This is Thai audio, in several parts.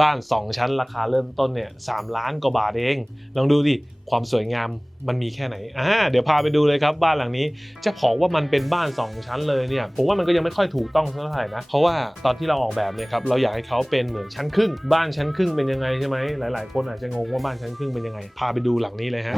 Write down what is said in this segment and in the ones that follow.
บ้าน 2 ชั้นราคาเริ่มต้นเนี่ยสล้านกว่าบาทเอง ลองดูดิ ความสวยงามมันมีแค่ไหนอ่าเดี๋ยวพาไปดูเลยครับบ้านหลังนี้จะบอกว่ามันเป็นบ้าน 2 ชั้นเลยเนี่ยผมว่ามันก็ยังไม่ค่อยถูกต้องเท่าไหร่นะ เพราะว่าตอนที่เราออกแบบเนี่ยครับเราอยากให้เขาเป็นเหมือนชั้นครึ่ง บ้านชั้นครึ่งเป็นยังไงใช่ไหมหลาย ๆ คนอาจจะงงว่าบ้านชั้นครึ่งเป็นยังไง พาไปดูหลังนี้เลยฮะ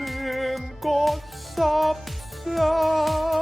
ลืมกด subscribe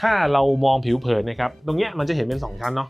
ถ้าเรามองผิวเผินนะครับ ตรงเนี้ยมันจะเห็นเป็น 2 ชั้นเนาะ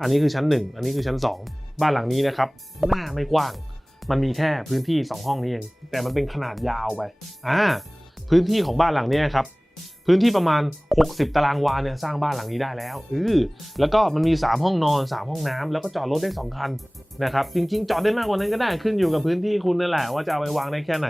อันนี้คือชั้น 1 อันนี้คือชั้น 2 บ้านหลังนี้นะครับ หน้าไม่กว้าง มันมีแค่พื้นที่ 2 ห้องนี้เอง แต่มันเป็นขนาดยาวไป อ่า พื้นที่ของบ้านหลังนี้ครับ พื้นที่ประมาณ 60 ตารางวาเนี่ยสร้างบ้านหลังนี้ได้แล้วเออแล้วก็มันมี 3 ห้องนอน 3 ห้องน้ำแล้วก็จอดรถได้ 2 คันนะครับ จริงๆ จอดได้มากกว่านั้นก็ได้ ขึ้นอยู่กับพื้นที่คุณนั่นแหละว่าจะเอาไปวางได้แค่ไหน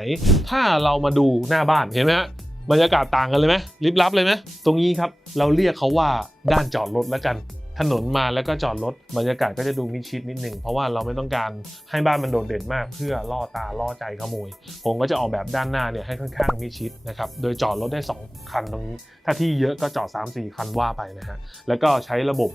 ถ้าเรามาดูหน้าบ้าน เห็นไหมฮะ บรรยากาศต่างกันเลยไหมลิบลับเลยไหมตรงนี้ครับเราเรียกเขาว่าด้านจอดรถแล้วกัน ถนนมาแล้วก็จอดรถบรรยากาศก็จะดูมิดชิดนิดหนึ่งเพราะว่าเราไม่ต้องการให้บ้านมันโดดเด่นมาก เพื่อล่อตาล่อใจขโมย ผมก็จะออกแบบด้านหน้าเนี่ยให้ค่อนข้างมิดชิดนะครับโดยจอดรถได้ 2 คันตรงนี้ ถ้าที่เยอะก็จอด 3-4 คันว่าไปนะฮะแล้วก็ใช้ระบบ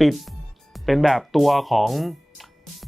ปิดเป็นแบบตัวของ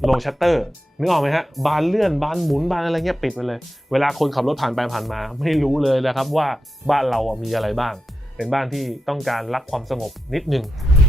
โลชัตเตอร์ นึกออกไหมฮะบานเลื่อนบานหมุนบานอะไรเงี้ยปิดไปเลย เวลาคนขับรถผ่านไปผ่านมา ไม่รู้เลยนะครับว่าบ้านเราอะมีอะไรบ้าง เป็นบ้านที่ต้องการรักความสงบนิดหนึ่ง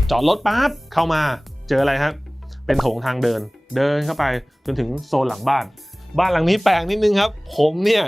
จอดรถปั๊บเข้ามาเจออะไรครับเป็นโถงทางเดิน เดินเข้าไปจนถึงโซนหลังบ้าน บ้านหลังนี้แปลกนิดนึงครับ ผมเนี่ย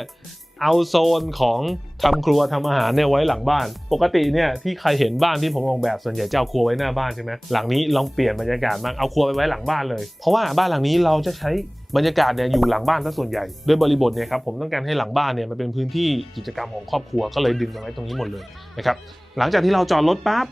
เอาโซนของทำครัวทำอาหารเนี่ยไว้หลังบ้าน ปกติเนี่ยที่ใครเห็นบ้านที่ผมออกแบบส่วนใหญ่จะเอาครัวไว้หน้าบ้านใช่ไหมหลังนี้ลองเปลี่ยนบรรยากาศบ้างเอาครัวไปไว้หลังบ้านเลย เพราะว่าบ้านหลังนี้เราจะใช้บรรยากาศเนี่ยอยู่หลังบ้านซะส่วนใหญ่ด้วยบริบทเนี่ยครับผมต้องการให้หลังบ้านเนี่ยมันเป็นพื้นที่กิจกรรมของครอบครัวก็เลยดึงมาไว้ตรงนี้หมดเลยนะครับหลังจากที่เราจอดรถปั๊บ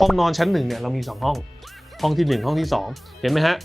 ห้องนอนชั้นหนึ่งเนี่ยเรามีสองห้อง ห้องที่หนึ่งห้องที่สองเห็นไหมฮะ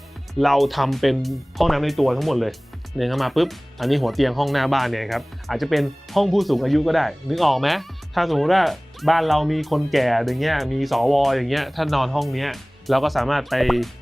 เราทำเป็นห้องน้ำในตัวทั้งหมดเลย เดินเข้ามาปุ๊บ อันนี้หัวเตียงห้องหน้าบ้านเนี่ยครับ อาจจะเป็นห้องผู้สูงอายุก็ได้ นึกออกไหมถ้าสมมติว่าบ้านเรามีคนแก่อย่างเงี้ย มีสวอย่างเงี้ย ถ้านอนห้องเนี้ยเราก็สามารถไป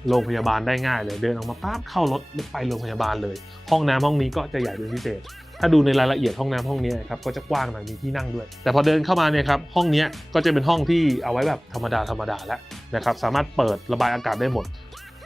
โรงพยาบาลได้ง่ายเลยเดินออกมาปั๊บเข้ารถไปโรงพยาบาลเลย ห้องน้ำห้องนี้ก็จะใหญ่เป็นพิเศษ ถ้าดูในรายละเอียดห้องน้ำห้องนี้ครับก็จะกว้างหน่อยมีที่นั่งด้วย แต่พอเดินเข้ามาเนี่ยครับห้องนี้ก็จะเป็นห้องที่เอาไว้แบบธรรมดาธรรมดาแล้วนะครับสามารถเปิดระบายอากาศได้หมด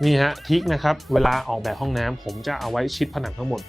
นี่ฮะทิกนะครับเวลาออกแบบห้องน้ำผมจะเอาไว้ชิดผนังทั้งหมด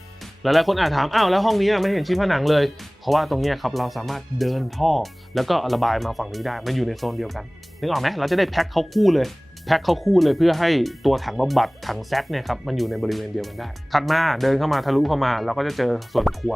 หลายๆคนอาจถามอ้าวแล้วห้องนี้ไม่เห็นชิดผนังเลย เพราะว่าตรงนี้ครับเราสามารถเดินท่อ แล้วก็ระบายมาฝั่งนี้ได้มันอยู่ในโซนเดียวกันนึกออกไหมเราจะได้แพ็คเข้าคู่เลยแพ็คเข้าคู่เลยเพื่อให้ตัวถังบำบัดถังแซกเนี่ยครับมันอยู่ในบริเวณเดียวกันได้ ถัดมาเดินเข้ามาทะลุเข้ามาเราก็จะเจอส่วนครัว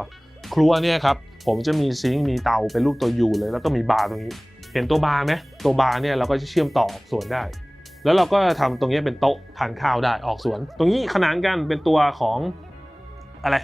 ครัวเนี่ยครับผมจะมีซิงค์มีเตาเป็นรูปตัวยูเลย แล้วก็มีบาร์ตรงนี้ เห็นตัวบาร์ไหมตัวบาร์เนี่ยเราก็จะเชื่อมต่อส่วนได้ แล้วเราก็ทำตรงนี้เป็นโต๊ะทานข้าวได้ออกสวน ตรงนี้ขนานกันเป็นตัวของอะไร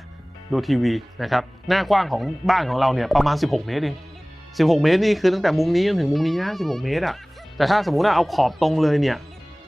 ดูทีวีนะครับหน้ากว้างของบ้านของเราเนี่ยประมาณ 16 เมตรเอง16 เมตรนี่คือตั้งแต่มุมนี้จนถึงมุมนี้นะ16 เมตรอะแต่ถ้าสมมุติว่าเอาขอบตรงเลยเนี่ย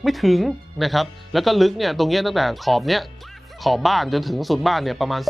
ไม่ถึงนะครับแล้วก็ลึกเนี่ยตรงนี้ตั้งแต่ขอบเนี้ยขอบบ้านจนถึงสุดบ้านเนี่ยประมาณ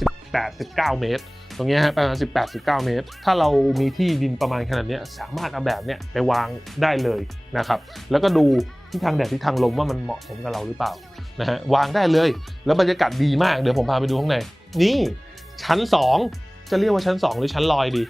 18-19 เมตร ตรงนี้ฮะประมาณ 18-19 เมตร ถ้าเรามีที่ดินประมาณขนาดเนี้ยสามารถเอาแบบเนี้ยไปวางได้เลยนะครับแล้วก็ดู ทิศทางแดดทิศทางลมว่ามันเหมาะสมกับเราหรือเปล่านะฮะวางได้เลย แล้วบรรยากาศดีมากเดี๋ยวผมพาไปดูข้างในนี่ชั้น 2 จะเรียกว่าชั้น 2 หรือชั้นลอยดี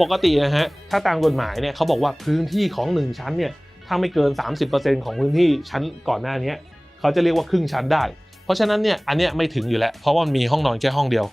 ปกตินะฮะถ้าตามกฎหมายเนี่ยเขาบอกว่าพื้นที่ของ 1 ชั้นเนี่ยถ้าไม่เกิน 30%ของพื้นที่ชั้นก่อนหน้านี้เขาจะเรียกว่าครึ่งชั้นได้ เพราะฉะนั้นเนี่ยอันเนี้ยไม่ถึงอยู่แล้ว เพราะว่ามันมีห้องนอนแค่ห้องเดียว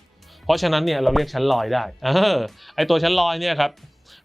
เพราะฉะนั้นเนี่ยเราเรียกชั้นลอยได้เออไอตัวชั้นลอยเนี่ยครับ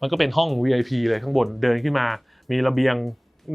มันก็เป็นห้อง VIP เลยข้างบนเดินขึ้นมา มีระเบียง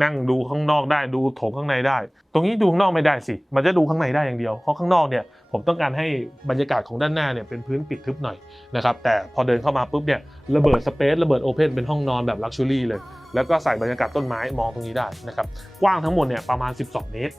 นั่งดูข้างนอกได้ดูโถงข้างในได้ ตรงนี้ดูข้างนอกไม่ได้สิ มันจะดูข้างในได้อย่างเดียว เพราะข้างนอกเนี่ยผมต้องการให้บรรยากาศของด้านหน้าเนี่ยเป็นพื้นปิดทึบหน่อยนะครับแต่พอเดินเข้ามาปุ๊บเนี่ยระเบิดสเปซระเบิดโอเพนเป็นห้องนอนแบบลักชัวรี่เลย แล้วก็ใส่บรรยากาศต้นไม้มองตรงนี้ได้นะครับกว้างทั้งหมดเนี่ยประมาณ 12 เมตร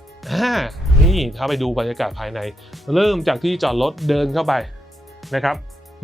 นี่ถ้าไปดูบรรยากาศภายใน เริ่มจากที่จอดรถเดินเข้าไปนะครับ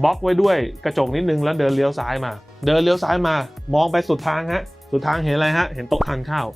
บล็อกไว้ด้วยกระจกนิดนึงแล้วเดินเลี้ยวซ้ายมา เดินเลี้ยวซ้ายมา มองไปสุดทางฮะ สุดทางเห็นอะไรฮะ เห็นโต๊ะทานข้าว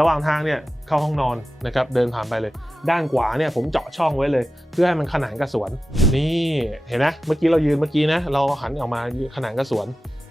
ระหว่างทางเนี่ยเข้าห้องนอนนะครับ เดินผ่านไปเลย ด้านขวาเนี่ยผมเจาะช่องไว้เลย เพื่อให้มันขนานกับสวน นี่เห็นนะ เมื่อกี้เรายืนเมื่อกี้นะ เราหันออกมาขนานกับสวน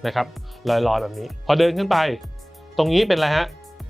นะครับลอยๆแบบนี้ พอเดินขึ้นไป ตรงนี้เป็นอะไรฮะ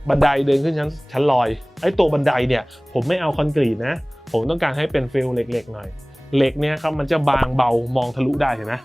บันไดเดินขึ้นชั้นชั้นลอย ไอ้ตัวบันไดเนี่ยผมไม่เอาคอนกรีตนะ ผมต้องการให้เป็นฟิลเหล็กๆหน่อย เหล็กเนี่ยครับมันจะบางเบามองทะลุได้เห็นไหม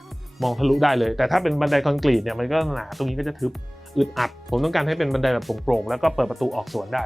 มองทะลุได้เลย แต่ถ้าเป็นบันไดคอนกรีตเนี่ยมันก็หนาตรงนี้ก็จะทึบ อึดอัด ผมต้องการให้เป็นบันไดแบบโปร่งๆแล้วก็เปิดประตูออกสวนได้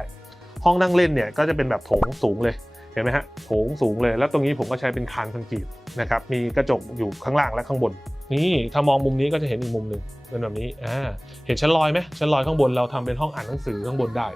ห้องนั่งเล่นเนี่ยก็จะเป็นแบบโถงสูงเลยเห็นไหมฮะโถงสูงเลย แล้วตรงนี้ผมก็ใช้เป็นคานคอนกรีตนะครับมีกระจกอยู่ข้างล่างและข้างบน นี่ถ้ามองมุมนี้ก็จะเห็นอีกมุมหนึ่งเป็นแบบนี้อ่าเห็นชั้นลอยไหมชั้นลอยข้างบนเราทำเป็นห้องอ่านหนังสือข้างบนได้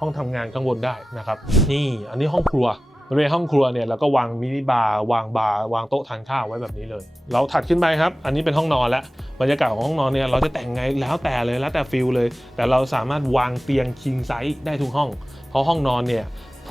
ห้องทำงานข้างบนได้นะครับนี่อันนี้ห้องครัว บริเวณห้องครัวเนี่ยเราก็วางมินิบาร์วางบาร์วางโต๊ะทานข้าวไว้แบบนี้เลย เราถัดขึ้นไปครับ อันนี้เป็นห้องนอนแล้วบรรยากาศของห้องนอนเนี่ยเราจะแต่งไงแล้วแต่เลยแล้วแต่ฟิลเลย แต่เราสามารถวางเตียง king size ได้ทุกห้อง เพราะห้องนอนเนี่ย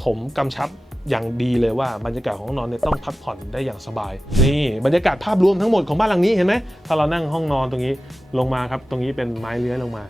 ผมกำชับอย่างดีเลยว่าบรรยากาศของห้องนอนเนี่ยต้องพักผ่อนได้อย่างสบาย นี่บรรยากาศภาพรวมทั้งหมดของบ้านหลังนี้เห็นไหมถ้าเรานั่งห้องนอนตรงนี้ลงมาครับ ตรงนี้เป็นไม้เลื้อยลงมา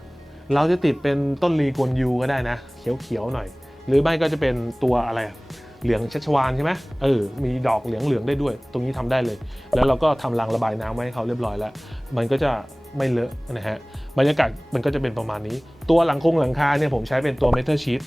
เราจะติดเป็นต้นลีกวนยูก็ได้นะ เขียวๆหน่อย หรือไม่ก็จะเป็นตัวอะไร เหลืองชัชวานใช่ไหมเออ มีดอกเหลืองเหลืองได้ด้วย ตรงนี้ทำได้เลย แล้วเราก็ทำรางระบายน้ำไว้ให้เขาเรียบร้อยแล้ว มันก็จะไม่เลอะนะฮะ บรรยากาศมันก็จะเป็นประมาณนี้ ตัวหลังคงหลังคาเนี่ยผมใช้เป็นตัวเมทัลชีต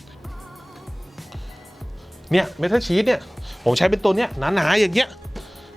เนี่ยเมทัลชีตเนี่ยผมใช้เป็นตัวเนี้ยหนาๆอย่างเงี้ย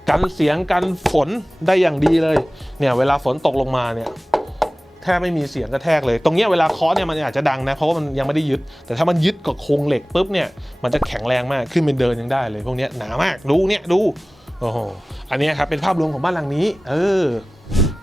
กันเสียงกันฝนได้อย่างดีเลย เนี่ยเวลาฝนตกลงมาเนี่ย แทบไม่มีเสียงกระแทกเลย ตรงนี้เวลาเคาะเนี่ยมันอาจจะดังนะ เพราะว่ามันยังไม่ได้ยึด แต่ถ้ามันยึดกับโครงเหล็กปุ๊บเนี่ย มันจะแข็งแรงมาก ขึ้นเป็นเดินยังได้เลย พวกนี้หนามาก ดูเนี่ยดู โอ้โห อันนี้ครับเป็นภาพรวมของบ้านหลังนี้ เออ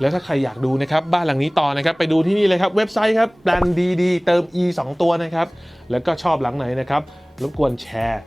แล้วถ้าใครอยากดูนะครับบ้านหลังนี้ต่อนะครับ ไปดูที่นี่เลยครับเว็บไซต์ครับดันดีดีเติม e 2 ตัวนะครับ แล้วก็ชอบหลังไหนนะครับ รบกวนแชร์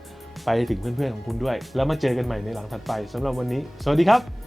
ไปถึงเพื่อนๆของคุณด้วย แล้วมาเจอกันใหม่ในหลังถัดไปสำหรับวันนี้ สวัสดีครับ